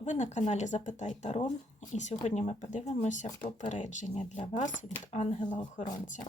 Ви на каналі Запитай Таро, і сьогодні ми подивимося попередження для вас від ангела-охоронця.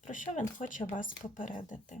Про що він хоче вас попередити?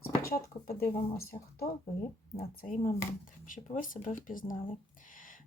Спочатку подивимося, хто ви на цей момент, щоб ви себе впізнали.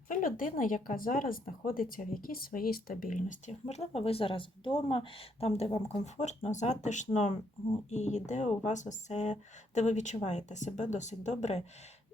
Ви людина, яка зараз знаходиться в якійсь своїй стабільності. Можливо, ви зараз вдома, там, де вам комфортно, затишно, і де у вас усе, де ви відчуваєте себе досить добре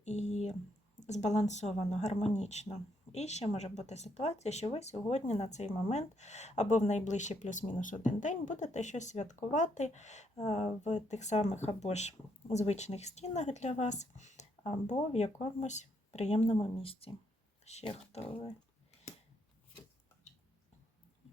і збалансовано, гармонічно. І ще може бути ситуація, що ви сьогодні на цей момент або в найближчий плюс-мінус один день будете щось святкувати е, в тих самих або ж звичних стінах для вас, або в якомусь приємному місці. Ще хто ви?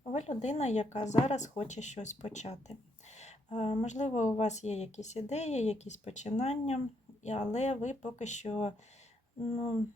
Ви людина, яка зараз хоче щось почати. Е, Можливо, у вас є якісь ідеї, якісь починання, але ви поки що ну,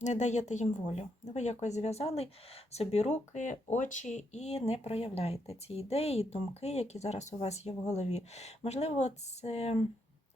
не даєте їм волю. Ви якось зв'язали собі руки, очі і не проявляєте ці ідеї, думки, які зараз у вас є в голові. Можливо, це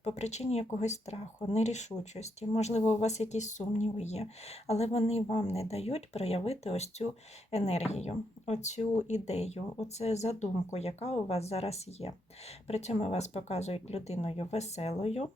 по причині якогось страху, нерішучості, можливо, у вас якісь сумніви є, але вони вам не дають проявити ось цю енергію, оцю ідею, оцю задумку, яка у вас зараз є. При цьому вас показують людиною веселою,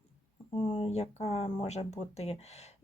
яка може бути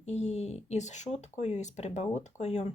і, і з шуткою, і з прибауткою.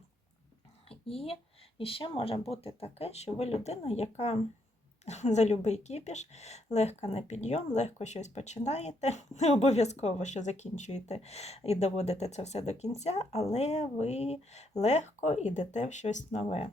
І, і ще може бути таке, що ви людина, яка за любий кіпіш, легко на підйом, легко щось починаєте. Не обов'язково, що закінчуєте і доводите це все до кінця, але ви легко йдете в щось нове.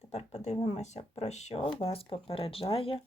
Тепер подивимося, про що вас попереджає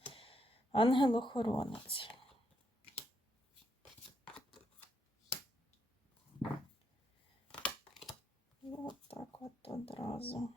ангел-охоронець. Отак от одразу.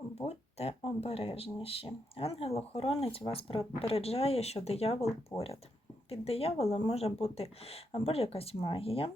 Будьте обережніші. Ангел-охоронець вас попереджає, що диявол поряд. Під дияволом може бути або ж якась магія,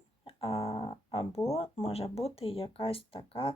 або може бути якась така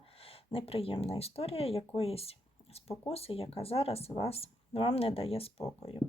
неприємна історія якоїсь спокуси, яка зараз вас, вам не дає спокою.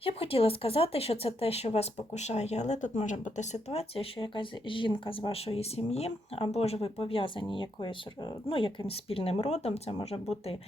Я б хотіла сказати, що це те, що вас покушає, але тут може бути ситуація, що якась жінка з вашої сім'ї, або ж ви пов'язані якоюсь, е, ну, якимсь спільним родом, це може бути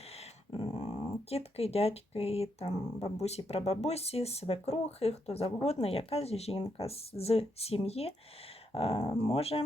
тітки, дядьки, там, бабусі, прабабусі, свекрухи, хто завгодно, якась жінка з, сім'ї е, може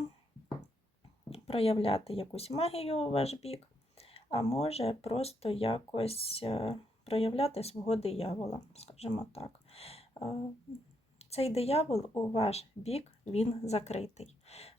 проявляти якусь магію у ваш бік, а може просто якось. Проявляти свого диявола, скажімо так. Е, Цей диявол у ваш бік він закритий.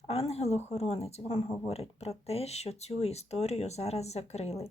Ангел-охоронець вам говорить про те, що цю історію зараз закрили.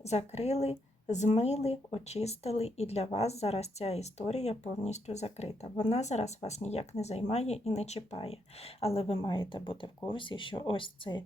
Закрили, змили, очистили, і для вас зараз ця історія повністю закрита. Вона зараз вас ніяк не займає і не чіпає. Але ви маєте бути в курсі, що ось це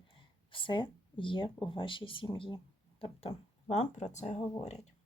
все є у вашій сім'ї. Тобто вам про це говорять.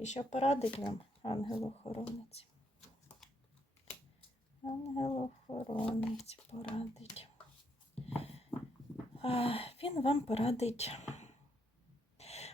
І що порадить вам ангел-охоронець? Ангел-охоронець порадить. Він вам порадить.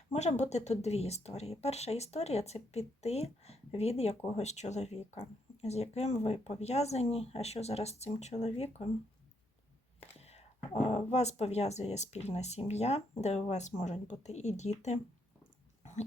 Може бути тут дві історії. Перша історія це піти від якогось чоловіка, з яким ви пов'язані. А що зараз з цим чоловіком? Вас пов'язує спільна сім'я, де у вас можуть бути і діти.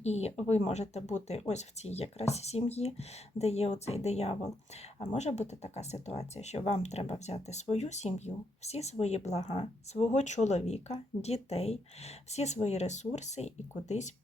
І ви можете бути ось в цій якраз сім'ї, де є оцей диявол. А може бути така ситуація, що вам треба взяти свою сім'ю, всі свої блага, свого чоловіка, дітей, всі свої ресурси і кудись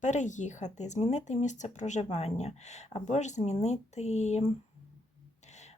переїхати, змінити місце проживання, або ж змінити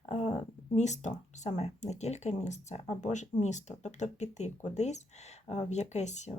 е, місто саме, не тільки місце, або ж місто, тобто піти кудись е, в якесь е,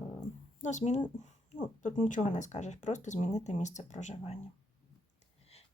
ну, змін... Ну, тут нічого не скажеш, просто змінити місце проживання.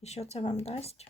І що це вам дасть?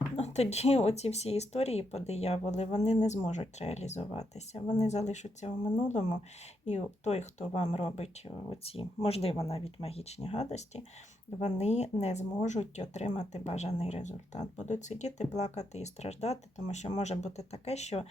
Ну, тоді оці всі історії по дияволі, вони не зможуть реалізуватися. Вони залишаться у минулому, і той, хто вам робить оці, можливо, навіть магічні гадості, вони не зможуть отримати бажаний результат. Будуть сидіти, плакати і страждати, тому що може бути таке, що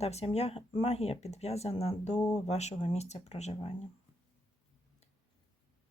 та вся магія підв'язана до вашого місця проживання.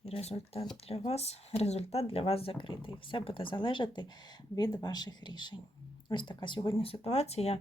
І результат для вас, результат для вас закритий. Все буде залежати від ваших рішень. Ось така сьогодні ситуація.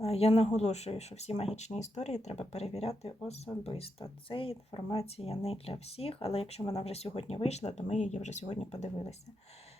Е, Я наголошую, що всі магічні історії треба перевіряти особисто. Це інформація не для всіх, але якщо вона вже сьогодні вийшла, то ми її вже сьогодні подивилися.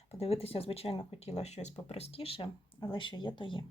Подивитися, звичайно, хотіла щось попростіше, але що є, то є.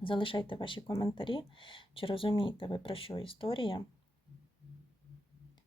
Залишайте ваші коментарі, чи розумієте ви про що історія.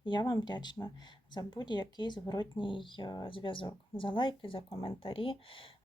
Я вам вдячна за будь-який зворотній е, зв'язок, за лайки, за коментарі.